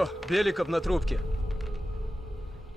Алло, Беликов на трубке.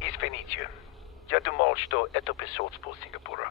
Извините. Я думал, что это посольство Сингапура.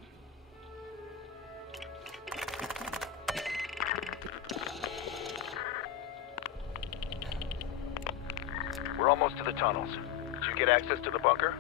We're almost to the tunnels. Did you get access to the bunker?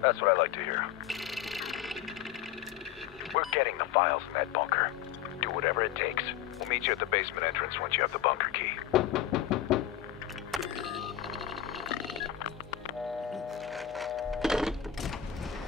That's what I like to hear. We're getting the files in that bunker. Do whatever it takes. We'll meet you at the basement entrance once you have the bunker key.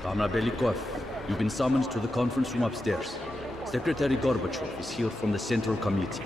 Comrade Belikov, you've been summoned to the conference room upstairs. Secretary Gorbachev is here from the Central Committee.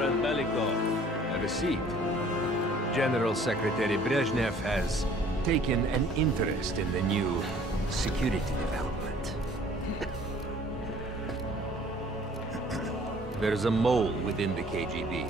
Comrade Belikov, have a seat. General Secretary Brezhnev has taken an interest in the new security development. There's a mole within the KGB.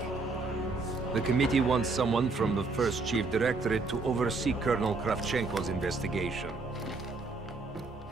The committee wants someone from the first chief directorate to oversee Colonel Kravchenko's investigation.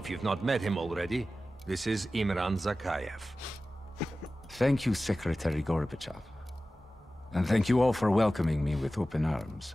If you've not met him already, this is Imran Zakhaev. Thank you, Secretary Gorbachev. And thank you all for welcoming me with open arms.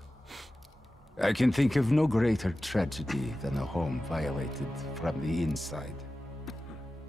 I can think of no greater tragedy than a home violated from the inside.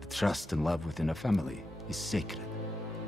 The trust and love within a family is sacred.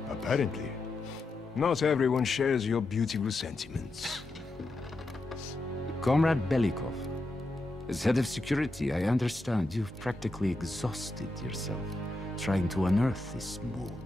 Apparently. Not everyone shares your beautiful sentiments. Comrade Belikov, as head of security, I understand you've practically exhausted yourself trying to unearth this mole.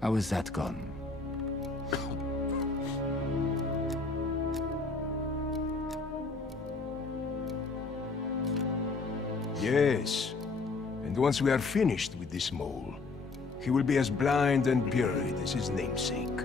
How is that gone? Yes. And once we are finished with this mole, he will be as blind and buried as his namesake.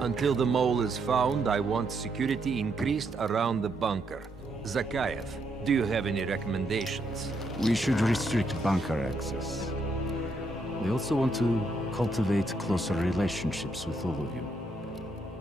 Until the mole is found, I want security increased around the bunker. Zakhaev, do you have any recommendations? We should restrict bunker access. We also want to cultivate closer relationships with all of you.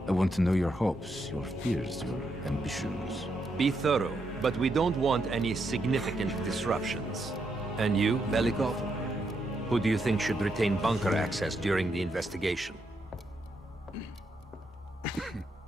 I want to know your hopes, your fears, your ambitions. Be thorough, but we don't want any significant disruptions. And you, Belikov? Who do you think should retain bunker access during the investigation?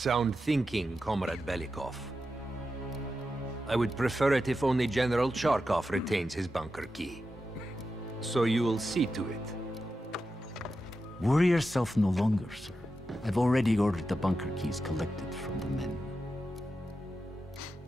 Sound thinking, Comrade Belikov. I would prefer it if only General Charkov retains his bunker key. So you will see to it. Worry yourself no longer, sir. I've already ordered the bunker keys collected from the men.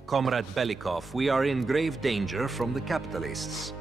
Comrade Belikov, we are in grave danger from the capitalists.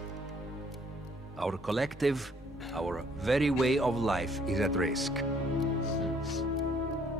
Our collective, our very way of life is at risk.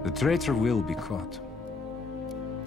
The traitor will be caught.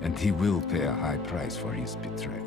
And he will pay a high price for his betrayal.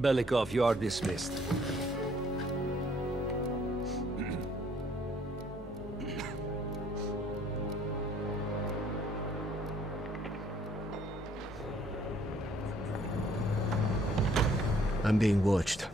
Belikov, you are dismissed. I'm being watched.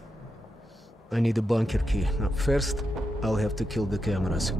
I need a bunker key. Now, first, I'll have to kill the cameras.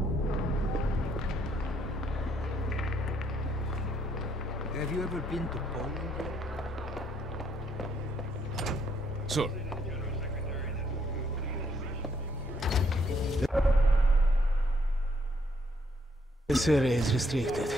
Ever been to Poland? Sir. This area is restricted.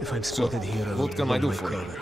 If I'm spotted here, I will what can I do my for you? cover.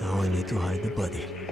Now I need to hide the body.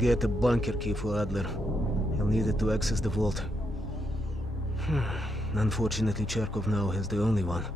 Get a bunker key for Adler. He'll need it to access the vault. Hmm. Unfortunately, Charkov now has the only one.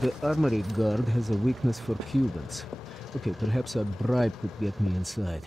The armory guard has a weakness for Cubans. Okay, perhaps a bribe could get me inside.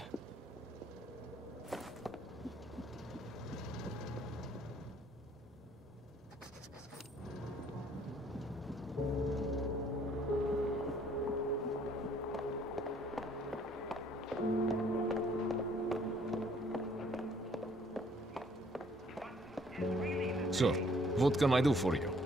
So, what can I do for you?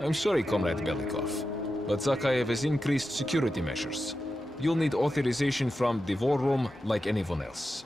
I'm sorry, Comrade Belikov, but Zakhaev has increased security measures. You'll need authorization from the war room like anyone else.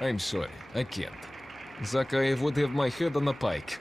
I'm sorry, I can't. Zakhaev would have my head on a pike.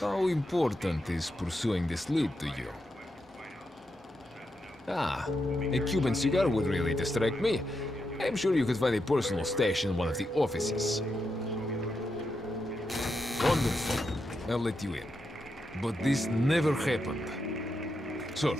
How important is pursuing this lead to you? Ah, a Cuban cigar would really distract me. I'm sure you could find a personal stash in one of the offices. Wonderful. I'll let you in. But this never happened. Sir,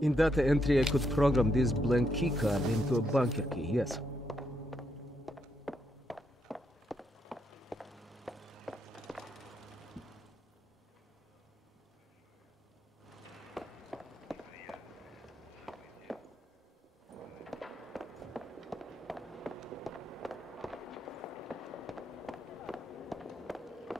In data entry, I could program this blank keycard into a bunker key, yes.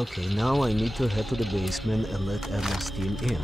Okay, now I need to head to the basement and let Adler's team in.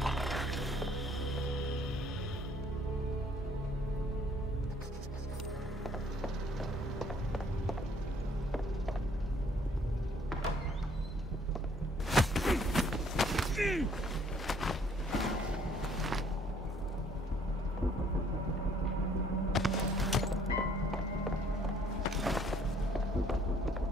There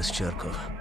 is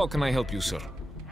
How can I help you, sir?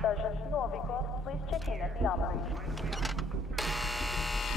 Sergeant Novikov, please check in at the armory.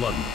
London.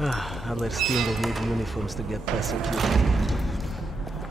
Ah, Adler's team will need uniforms to get past security.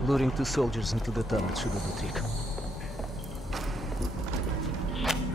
Luring two soldiers into the tunnel should do the trick.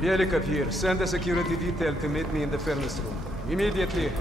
Belikov here. Send a security detail to meet me in the furnace room. Immediately.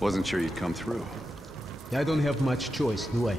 Wasn't sure you'd come through. I don't have much choice, do I?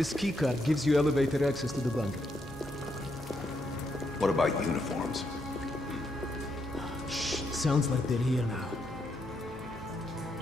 This keycard gives you elevator access to the bunker. What about uniforms? Shh, sounds like they're here now.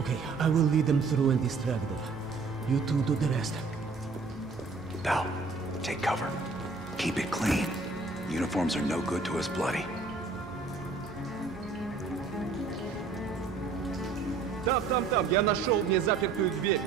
Okay, I will lead them through and distract them. You two do the rest. Val, take cover. Keep it clean. Uniforms are no good to us bloody. Там, там, там, я нашел незапертую дверь.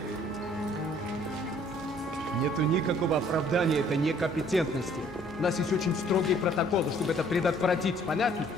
Нету никакого оправдания этой некомпетентности. У нас есть очень строгие протоколы, чтобы это предотвратить. Понятно?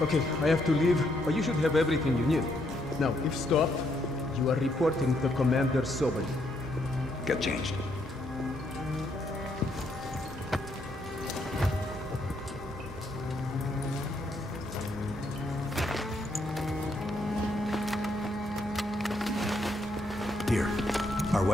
Okay, I have to leave, but you should have everything you need. Now, if stopped, you are reporting to Commander Sobol. Get changed.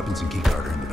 Weapons and keycard are in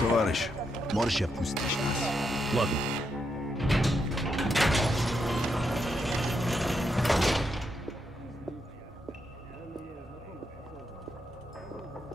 Товарищ, можешь отпустить нас? Ладно.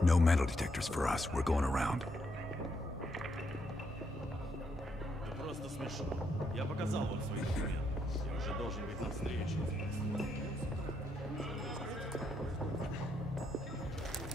No metal detectors for us. We're going around. Просто смешно. Я показал вам свои документы. Я уже должен быть на встрече.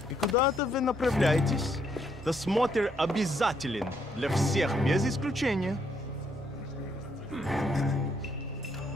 И куда-то вы направляетесь? Досмотр обязателен для всех, без исключения.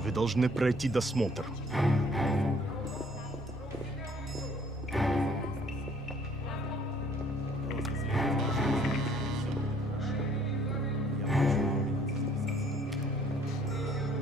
Вы должны пройти досмотр.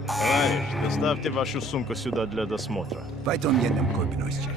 Товарищ, доставьте вашу сумку сюда для досмотра. Пойдем едем, Кобиновский.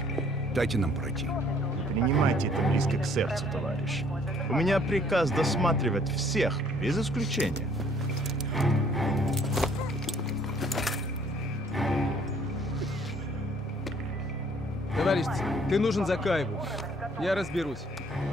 Дайте нам пройти. Принимайте это близко к сердцу, товарищ. У меня приказ досматривать всех, без исключения. Товарищ, ты нужен Закаеву. Я разберусь.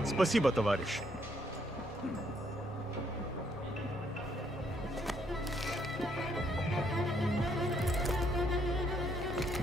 Спасибо, товарищ.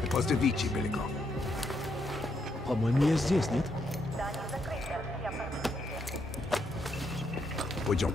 После Вичи, Беляков. По-моему, я здесь, нет? 不用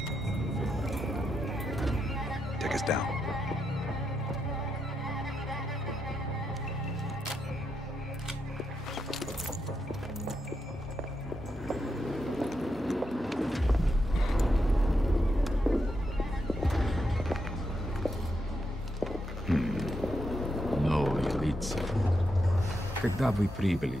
Когда вы прибыли?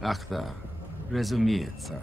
Ах да, разумеется.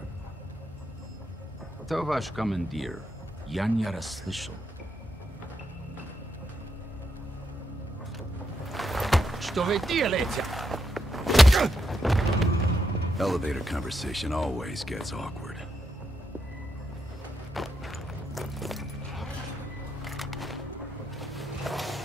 Кто ваш командир? Я не расслышал. Что вы делаете? Elevator conversation always gets awkward.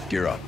Gear up.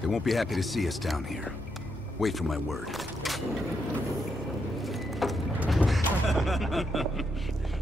They won't be happy to see us down here. Wait for my word.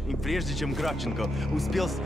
И прежде чем Кравченко успел... с-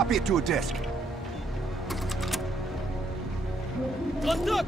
Copy it to a disk. Contact!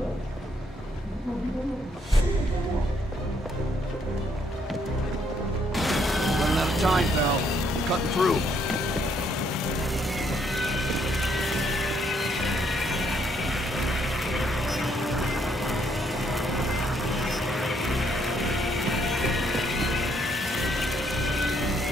Running out of time, Bell. Cutting through.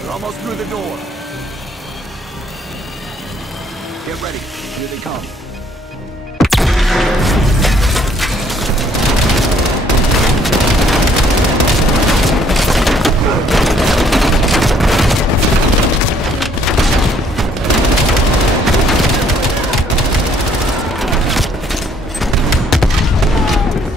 They're almost through the door. Get ready. Here they come.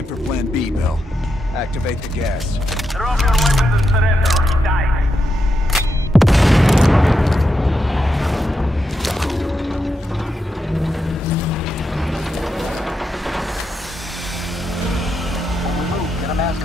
Time for Plan B, Bell. Activate the gas. Drop your weapons and surrender or he dies.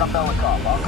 Belikov. I'll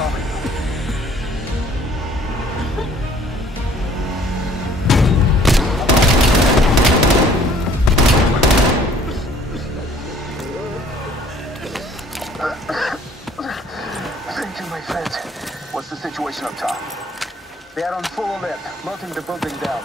full alert, locking the building down.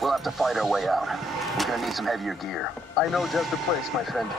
We'll have to fight our way out. We're gonna need some heavier gear. I know just the place, my friend.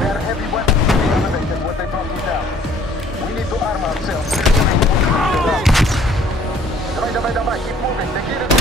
They are heavy weapons in the elevator what they brought you down. We need to arm ourselves. Давай, давай, давай, keep moving. The gear is...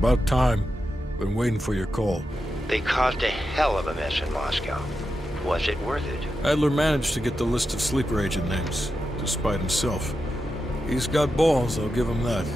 About time. Been waiting for your call. They caused a hell of a mess in Moscow. Was it worth it? Adler managed to get the list of sleeper agent names, despite himself. He's got balls, I'll give him that.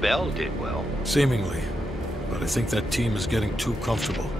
Bell did well. Seemingly. But I think that team is getting too comfortable.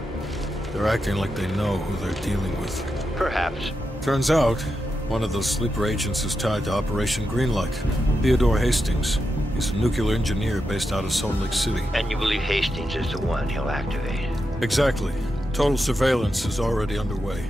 They're acting like they know who they're dealing with. Perhaps. Turns out, one of those sleeper agents is tied to Operation Greenlight. Theodore Hastings. He's a nuclear engineer based out of Salt Lake City. And you believe Hastings is the one he'll activate? Exactly. Total surveillance is already underway.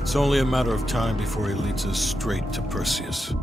It's only a matter of time before he leads us straight to Perseus.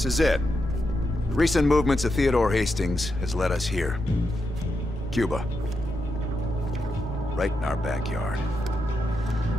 This is it. The recent movements of Theodore Hastings has led us here. Cuba. Right in our backyard.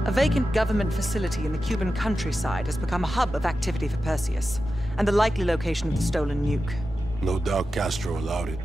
A vacant government facility in the Cuban countryside has become a hub of activity for Perseus, and the likely location of the stolen nuke. No doubt Castro allowed it.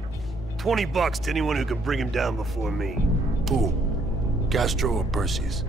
20 bucks to anyone who can bring him down before me. Who? Castro or Perseus?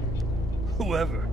Whoever.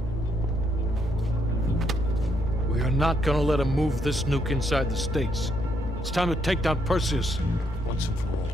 We are not gonna let him move this nuke inside the States. It's time to take down Perseus, once and for all.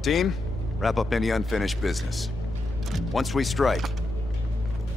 Team, wrap up any unfinished business. Once we strike,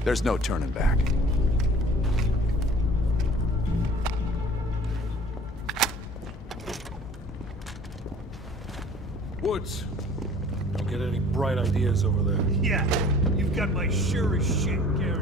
there's no turning back. Woods, don't get any bright ideas over there. Yeah, you've got my sure as shit guarantee.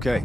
Okay.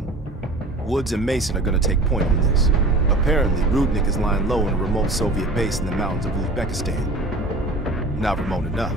Woods and Mason are gonna take point on this. Apparently, Rudnik is lying low in a remote Soviet base in the mountains of Uzbekistan. Not remote enough.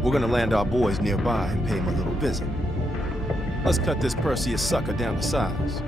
We're gonna land our boys nearby and pay him a little visit. Let's cut this Perseus sucker down to size.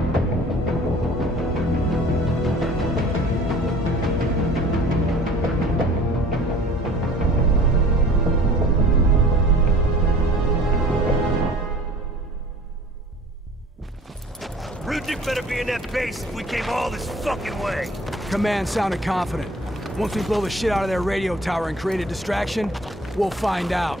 Came all this fucking way. Command sounded confident. Once we blow the shit out of their radio tower and create a distraction, we'll find out.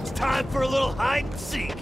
It's time for a little hide and seek.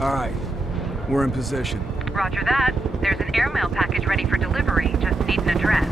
All right. We're in position. Roger that. There's an airmail package ready for delivery. Just need an address.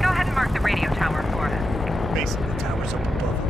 Go ahead and mark the radio tower for us. Mason, the tower's up above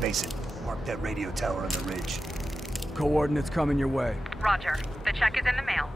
Mason, mark that radio tower on the ridge. Coordinates coming your way. Roger. The check is in the mail.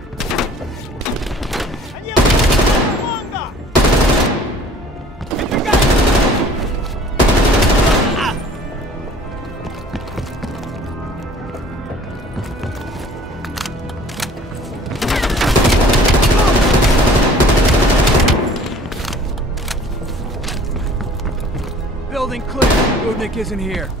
Isn't here.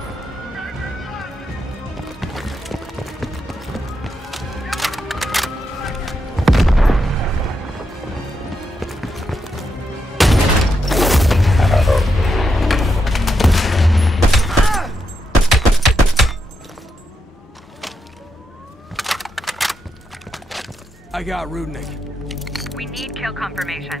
Got Rudnick. We need kill confirmation.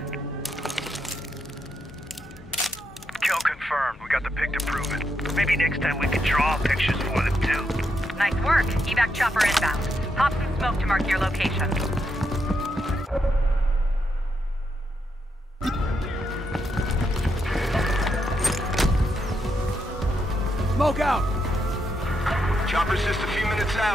Kill confirmed. We got the pic to prove it. Maybe next time we can draw pictures for them too. Nice work. Evac chopper inbound. Pop some smoke to mark your location.